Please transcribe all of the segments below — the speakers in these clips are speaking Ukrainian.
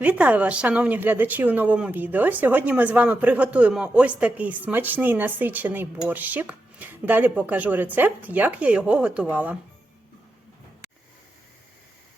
Вітаю вас, шановні глядачі, у новому відео. Сьогодні ми з вами приготуємо ось такий смачний насичений борщик. Далі покажу рецепт, як я його готувала.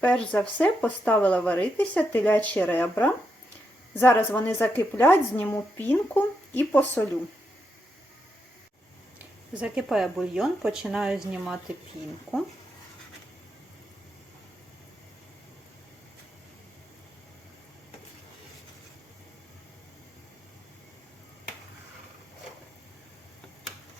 Перш за все поставила варитися телячі ребра. Зараз вони закиплять, зніму пінку і посолю. Закипає бульйон, починаю знімати пінку.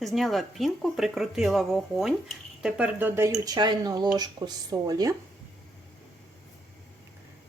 Зняла пінку, прикрутила вогонь. Тепер додаю чайну ложку солі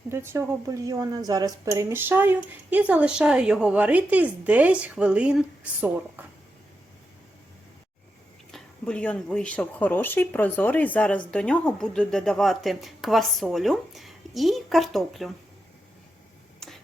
до цього бульйона. Зараз перемішаю і залишаю його варитись десь хвилин 40. Бульйон вийшов хороший, прозорий. Зараз до нього буду додавати квасолю і картоплю.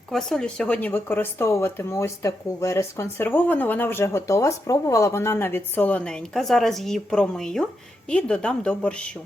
Квасолю сьогодні використовуватиму ось таку консервовану, вона вже готова. Спробувала, вона навіть солоненька. Зараз її промию і додам до борщу.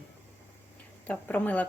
Так, промила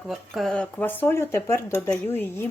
квасолю, тепер додаю її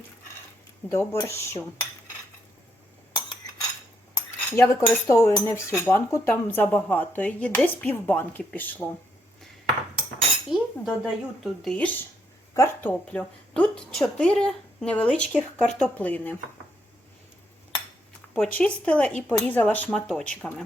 до борщу. Я використовую не всю банку, там забагато її, десь пів банки пішло. І додаю туди ж картоплю. Тут 4 невеличких картоплини. Почистила і порізала шматочками.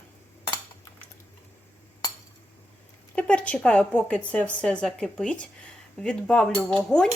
Тепер чекаю, поки це все закипить, відбавлю вогонь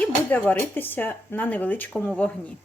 і буде варитися на невеличкому вогні.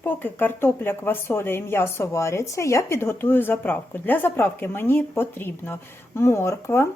Поки картопля, квасоля і м'ясо варяться, я підготую заправку. Для заправки мені потрібно морква,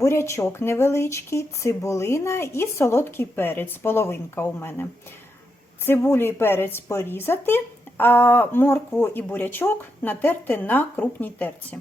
бурячок невеличкий, цибулина і солодкий перець, половинка у мене. Цибулю і перець порізати, а моркву і бурячок натерти на крупній терці.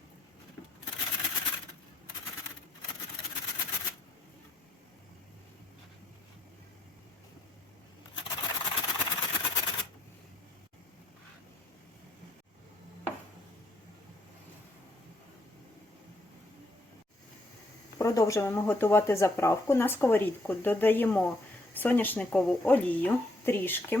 Продовжуємо готувати заправку. На сковорідку додаємо соняшникову олію трішки.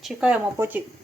Чекаємо,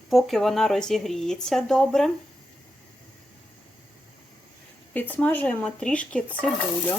поки вона розігріється добре. Підсмажуємо трішки цибулю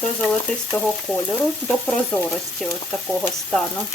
до золотистого кольору, до прозорості ось такого стану.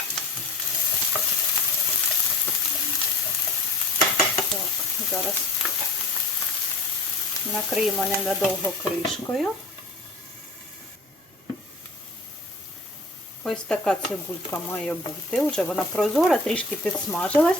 Так, зараз накриємо ненадовго кришкою. Ось така цибулька має бути. Вже вона прозора, трішки підсмажилась.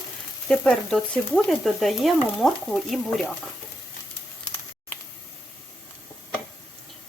Тепер до цибулі додаємо моркву і буряк.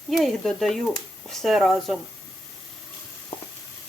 Я їх додаю все разом.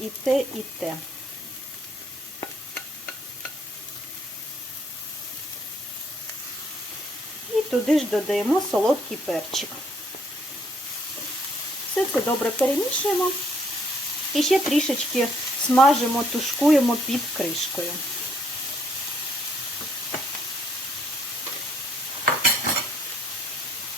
І те, і те. Туди ж додаємо солодкий перчик. Все це добре перемішуємо. І ще трішечки смажимо, тушкуємо під кришкою.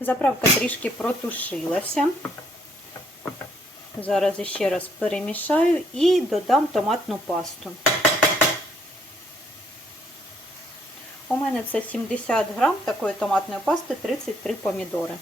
Заправка трішки протушилася. Зараз ще раз перемішаю і додам томатну пасту. У мене це 70 грам такої томатної пасти, 33 помідори.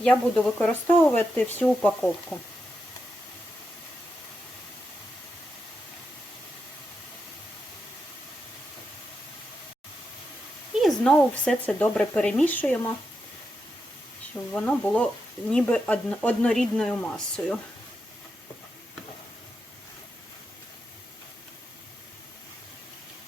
Я буду використовувати всю упаковку. І знову все це добре перемішуємо, щоб воно було ніби однорідною масою.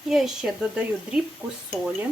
Я ще додаю дрібку солі.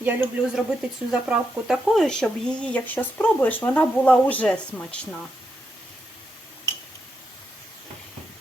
Я люблю зробити цю заправку такою, щоб її, якщо спробуєш, вона була уже смачна.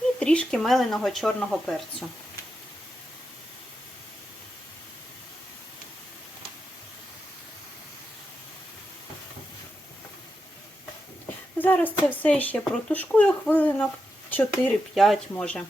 І трішки меленого чорного перцю. Зараз це все ще протушкую хвилинок 4-5 може.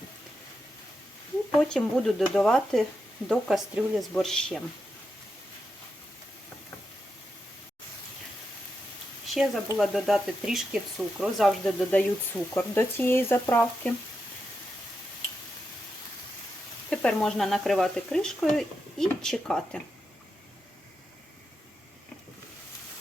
І потім буду додавати до кастрюлі з борщем. Ще забула додати трішки цукру. Завжди додаю цукор до цієї заправки. Тепер можна накривати кришкою і чекати.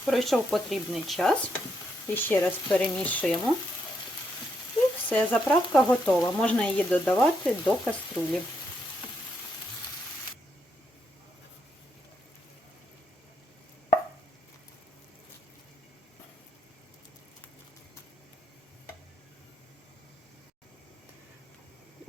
Пройшов потрібний час. І ще раз перемішуємо. І все, заправка готова. Можна її додавати до каструлі.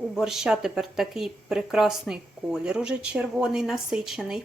У борща тепер такий прекрасний колір, уже червоний насичений.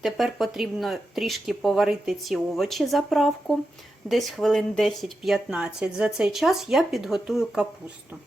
Тепер потрібно трішки поварити ці овочі заправку, десь хвилин 10-15. За цей час я підготую капусту.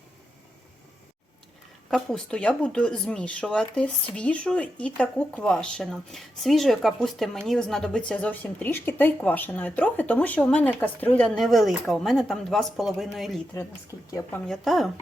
Капусту я буду змішувати свіжу і таку квашену. Свіжої капусти мені знадобиться зовсім трішки, та й квашеної трохи, тому що у мене каструля невелика. У мене там 2,5 літри, наскільки я пам'ятаю.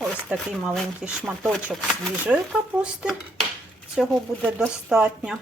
Ось такий маленький шматочок свіжої капусти. Цього буде достатньо.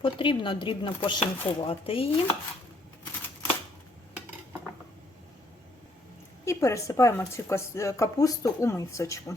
Потрібно дрібно пошинкувати її. І пересипаємо цю капусту у мисочку.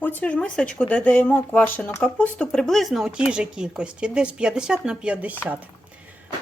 У цю ж мисочку додаємо квашену капусту приблизно у тій же кількості, десь 50 на 50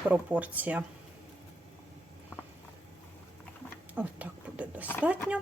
пропорція. Ось так буде достатньо.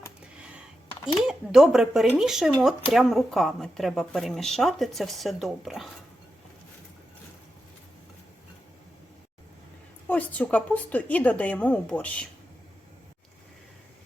І добре перемішуємо, от прям руками. Треба перемішати це все добре. Ось цю капусту і додаємо у борщ.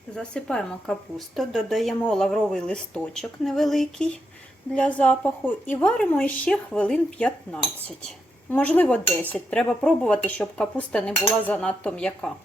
Засипаємо капусту, додаємо лавровий листочок невеликий для запаху і варимо ще хвилин 15, можливо 10. Треба пробувати, щоб капуста не була занадто м'яка.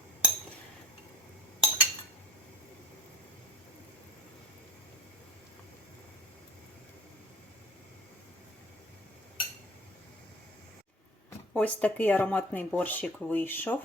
Ось такий ароматний борщик вийшов.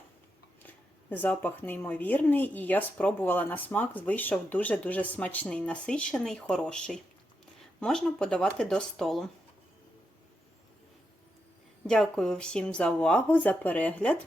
Запах неймовірний, і я спробувала на смак, вийшов дуже-дуже смачний, насичений, хороший. Можна подавати до столу. Дякую всім за увагу, за перегляд.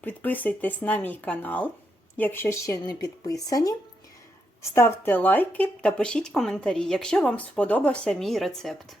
Підписуйтесь на мій канал, якщо ще не підписані. Ставте лайки та пишіть коментарі, якщо вам сподобався мій рецепт.